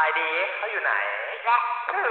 ายดีเขาอยู่ไหนและหื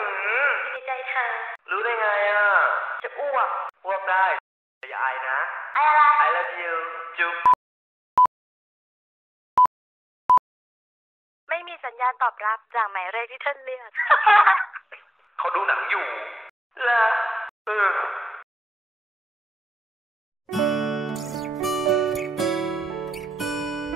มอยู่ในใจเธอ รู้ได้ไงอะ จะอ้วกอ้วกได้อย่าอายนะอะไร I love you จุ๊บไม่มีสัญญาณตอบรับจากหมายเลขที่ท่านเลือกเขาดูหนังอยู่ละเออ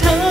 ฉัน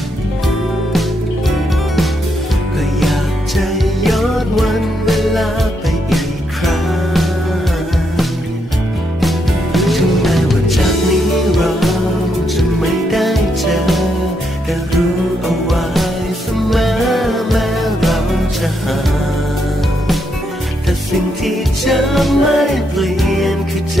แต่สิ่งที่จะไม่เปลี่ยนคือใจ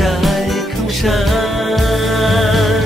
ของฉัน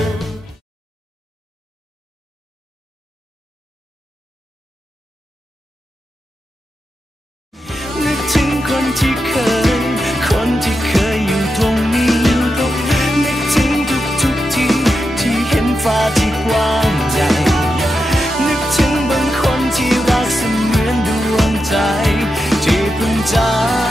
นึกถึงคนที่เคย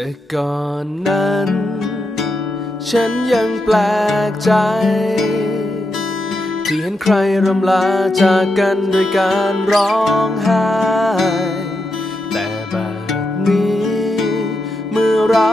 แต่ก่อนนั้น ฉันยังแปลกใจ ที่เห็นใครรำลาจากกันด้วยการร้องไห้ แต่แบบนี้ เมื่อเรา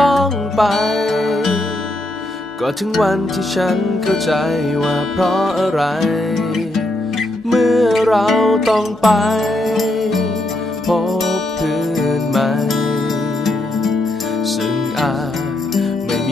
ต้องไป ก็ถึงวันที่ฉันเข้าใจว่าเพราะอะไร เมื่อเราต้องไป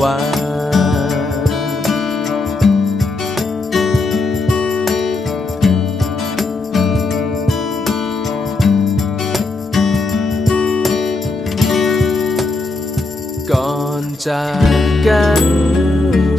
วาก่อนจากกัน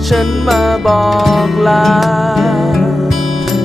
ฉันมาบอกลา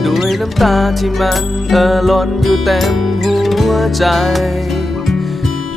ด้วยน้ำตาที่มันเอ่อล้นอยู่เต็มหัวใจ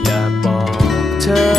อยากบอกเธอ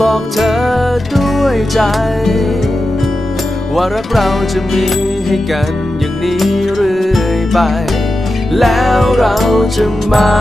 บอกเธอด้วย ใจ ว่ารักเราจะมีให้กันอย่างนี้เรื่อยไป แล้วเราจะมา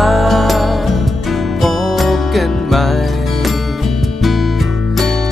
พบกันใหม่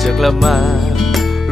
จะกลับมา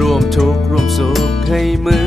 รวมทุกข์รวมสุขให้เหมื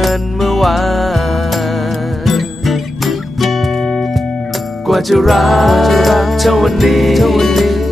อนเมื่อวาน กว่าจะรักเท่าวันนี้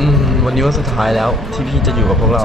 อืมวันนี้วันสุดท้ายแล้วที่พี่จะอยู่กับพวกเรา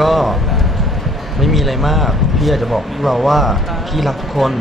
ก็ไม่มีอะไรมาก พี่อยากจะบอกพวกเราว่าพี่รักทุกคน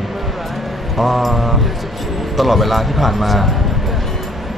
ออตลอดเวลาที่ผ่านมา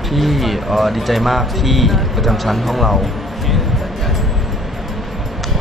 พี่ออดีใจมากที่ประจำชั้นห้องเรา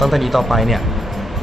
ตั้งแต่นี้ต่อไปเนี่ย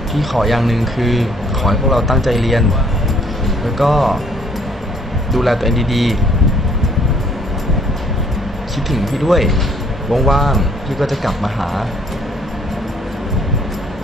พี่ขออย่างหนึ่งคือขอให้พวกเราตั้งใจเรียน แล้วก็ดูแลตัวเองดีๆ คิดถึงพี่ด้วย ว่างๆ พี่ก็จะกลับมาหา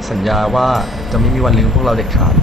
สัญญาว่าจะไม่มีวันลืมพวกเราเด็ดขาด